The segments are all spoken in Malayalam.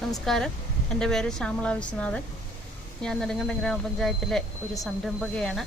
നമസ്കാരം. എന്റെ പേര് ശ്യാമള വിശ്വനാഥൻ. ഞാൻ നെടുങ്കണ്ടം ഗ്രാമപഞ്ചായത്തിലെ ഒരു സംരംഭകയാണ്.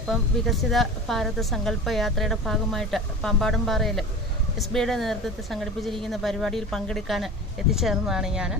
അപ്പം വികസിത ഭാരത സങ്കല്പ യാത്രയുടെ ഭാഗമായിട്ട് പാമ്പാടുംപാറയിൽ എസ് ബിയുടെ നേതൃത്വത്തിൽ സംഘടിപ്പിച്ചിരിക്കുന്ന പരിപാടിയിൽ പങ്കെടുക്കാൻ എത്തിച്ചേർന്നതാണ് ഞാൻ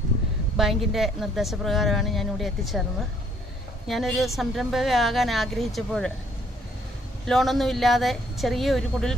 ബാങ്കിന്റെ നിർദ്ദേശപ്രകാരമാണ് ഞാൻ ഇവിടെ എത്തിച്ചേർന്നത്. ഞാനൊരു സംരംഭകയാകാൻ ആഗ്രഹിച്ചപ്പോൾ ലോണൊന്നുമില്ലാതെ ചെറിയ ഒരു കുടിൽ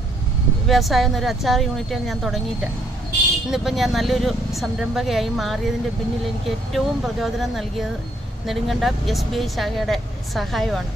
വ്യവസായം എന്നൊരു അച്ചാർ യൂണിറ്റിൽ ഞാൻ തുടങ്ങിയിട്ട് ഇന്നിപ്പം ഞാൻ നല്ലൊരു സംരംഭകയായി മാറിയതിന്റെ പിന്നിൽ എനിക്ക് ഏറ്റവും പ്രചോദനം നൽകിയത് നെടുങ്കണ്ട എസ് ബി ഐ ശാഖയുടെ സഹായമാണ്.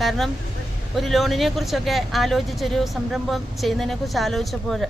കാരണം ഒരു ലോണിനെക്കുറിച്ചൊക്കെ ആലോചിച്ചൊരു സംരംഭം ചെയ്യുന്നതിനെക്കുറിച്ച് ആലോചിച്ചപ്പോൾ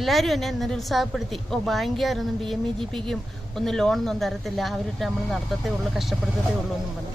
എല്ലാവരും എന്നെ നിരുത്സാഹപ്പെടുത്തി. ഓ ബാങ്കുകാരൊന്നും ബി എം ഇ ജി പിക്കും ഒന്നും ലോണൊന്നും തരത്തില്ല. അവരിട്ട് നമ്മൾ നടത്തത്തേ ഉള്ളൂ കഷ്ടപ്പെടുത്തത്തേ ഉള്ളൂ എന്നും പറഞ്ഞു.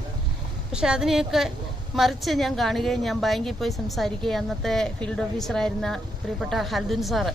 പക്ഷേ അതിനെയൊക്കെ മറിച്ച് ഞാൻ കാണുകയും ഞാൻ ബാങ്കിൽ പോയി സംസാരിക്കുകയും അന്നത്തെ ഫീൽഡ് ഓഫീസറായിരുന്ന പ്രിയപ്പെട്ട ഹൽദുൻ സാറ്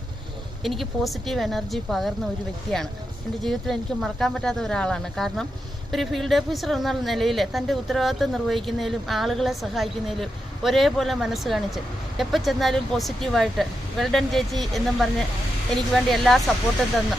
എനിക്ക് പോസിറ്റീവ് എനർജി പകർന്ന ഒരു വ്യക്തിയാണ്. എന്റെ ജീവിതത്തിൽ എനിക്ക് മറക്കാൻ പറ്റാത്ത ഒരാളാണ്. കാരണം ഒരു ഫീൽഡ് ഓഫീസർ എന്ന നിലയിൽ തന്റെ ഉത്തരവാദിത്വം നിർവഹിക്കുന്നതിലും ആളുകളെ സഹായിക്കുന്നതിലും ഒരേപോലെ മനസ്സ് കാണിച്ച് എപ്പോൾ ചെന്നാലും പോസിറ്റീവായിട്ട് വെൽഡൺ ചേച്ചി എന്നും പറഞ്ഞ് എനിക്ക് വേണ്ടി എല്ലാ സപ്പോർട്ടും തന്ന്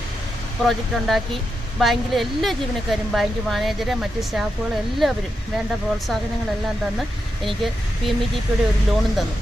പ്രോജക്റ്റ് ഉണ്ടാക്കി. ബാങ്കിലെ എല്ലാ ജീവനക്കാരും ബാങ്ക് മാനേജരെ മറ്റ് സ്റ്റാഫുകളെ എല്ലാവരും വേണ്ട പ്രോത്സാഹനങ്ങളെല്ലാം തന്ന് എനിക്ക് പി എം ഇ ജി പിയുടെ ഒരു ലോണും തന്നു.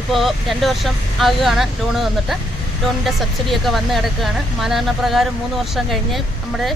ഇപ്പോൾ രണ്ട് വർഷം ആകുകയാണ് ലോണ് തന്നിട്ട് ലോണിന്റെ സബ്സിഡിയൊക്കെ വന്ന് കിടക്കുകയാണ്. മാനദണ്ഡ പ്രകാരം മൂന്ന് വർഷം കഴിഞ്ഞ് നമ്മുടെ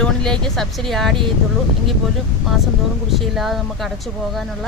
ലോണിലേക്ക് സബ്സിഡി ആഡ് ചെയ്യത്തുള്ളൂ. എങ്കിൽ പോലും മാസം തോറും കുടിശ്ശിയില്ലാതെ നമുക്ക് അടച്ചു പോകാനുള്ള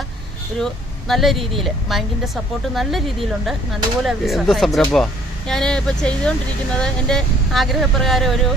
ഒരു നല്ല രീതിയിൽ ബാങ്കിന്റെ സപ്പോർട്ട് നല്ല രീതിയിലുണ്ട്. നല്ലപോലെ അവർ ഞാൻ ഇപ്പോൾ ചെയ്തുകൊണ്ടിരിക്കുന്നത് എന്റെ ആഗ്രഹപ്രകാരം ഒരു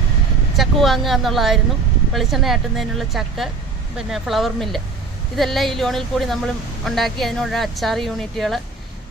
ചക്ക് വാങ്ങുക എന്നുള്ളതായിരുന്നു. വെളിച്ചെണ്ണ ആട്ടുന്നതിനുള്ള ചക്ക് പിന്നെ ഫ്ലവർ മില്ല് ഇതെല്ലാം ഈ ലോണിൽ കൂടി നമ്മൾ ഉണ്ടാക്കി. അതിനുള്ള അച്ചാർ യൂണിറ്റുകൾ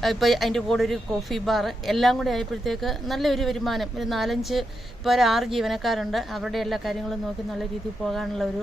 ഇപ്പോൾ അതിന്റെ കൂടെ ഒരു കോഫി ബാർ എല്ലാം കൂടി ആയപ്പോഴത്തേക്ക് നല്ലൊരു വരുമാനം. ഒരു നാലഞ്ച് ഇപ്പോൾ ഒരു ആറ് ജീവനക്കാരുണ്ട്. അവരുടെ എല്ലാ കാര്യങ്ങളും നോക്കി നല്ല രീതിയിൽ പോകാനുള്ള ഒരു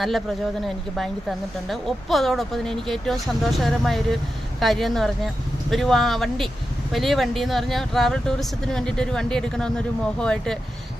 നല്ല പ്രചോദനം എനിക്ക് ബാങ്കിൽ തന്നിട്ടുണ്ട്. ഒപ്പം അതോടൊപ്പം തന്നെ എനിക്ക് ഏറ്റവും സന്തോഷകരമായ ഒരു കാര്യം എന്ന് പറഞ്ഞാൽ ഒരു വണ്ടി വലിയ വണ്ടി എന്ന് പറഞ്ഞാൽ ട്രാവൽ ടൂറിസത്തിന് വേണ്ടിയിട്ട് ഒരു വണ്ടി എടുക്കണമെന്നൊരു മോഹമായിട്ട്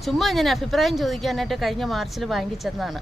ചുമ്മാ ഞാൻ അഭിപ്രായം ചോദിക്കാനായിട്ട് കഴിഞ്ഞ മാർച്ചിൽ ബാങ്കിൽ ചെന്നതാണ്.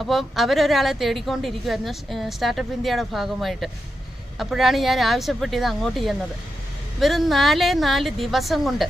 അപ്പം അവരൊരാളെ തേടിക്കൊണ്ടിരിക്കുമായിരുന്നു സ്റ്റാർട്ടപ്പ് ഇന്ത്യയുടെ ഭാഗമായിട്ട്. അപ്പോഴാണ് ഞാൻ ആവശ്യപ്പെട്ട് ഇത് അങ്ങോട്ട് ചെയ്യുന്നത് വെറും നാലേ നാല് ദിവസം കൊണ്ട്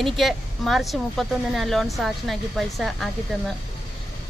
എനിക്ക് മാർച്ച് മുപ്പത്തൊന്നിന് ലോൺ സാക്ഷനാക്കി പൈസ ആക്കി തന്ന്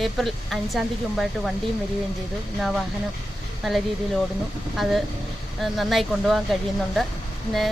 ഏപ്രിൽ അഞ്ചാം തീയതിക്ക് മുമ്പായിട്ട് വണ്ടിയും വരികയും ചെയ്തു. ഇന്ന് ആ വാഹനം നല്ല രീതിയിൽ ഓടുന്നു. അത് നന്നായി കൊണ്ടുപോകാൻ കഴിയുന്നുണ്ട്. പിന്നെ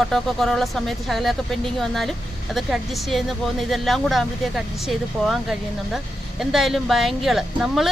ഓട്ടോ ഒക്കെ കുറവുള്ള സമയത്ത് ശകലമൊക്കെ പെൻഡിങ് വന്നാലും അതൊക്കെ അഡ്ജസ്റ്റ് ചെയ്ത് പോകുന്ന ഇതെല്ലാം കൂടെ ആകുമ്പോഴത്തേക്ക് അഡ്ജസ്റ്റ് ചെയ്ത് പോകാൻ കഴിയുന്നുണ്ട്. എന്തായാലും ബാങ്കുകൾ നമ്മൾ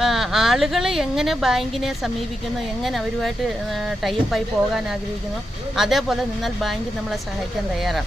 ആളുകൾ എങ്ങനെ ബാങ്കിനെ സമീപിക്കുന്നു എങ്ങനെ അവരുമായിട്ട് ടൈപ്പായി പോകാൻ ആഗ്രഹിക്കുന്നു അതേപോലെ നിന്നാൽ ബാങ്ക് നമ്മളെ സഹായിക്കാൻ തയ്യാറാണ്.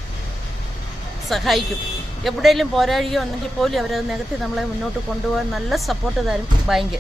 സഹായിക്കും. എവിടെയെങ്കിലും പോരാഴികയോ ഉണ്ടെങ്കിൽ പോലും അവരത് നികത്തി നമ്മളെ മുന്നോട്ട് കൊണ്ടുപോകാൻ നല്ല സപ്പോർട്ട് തരും ബാങ്ക്.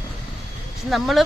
നമ്മൾ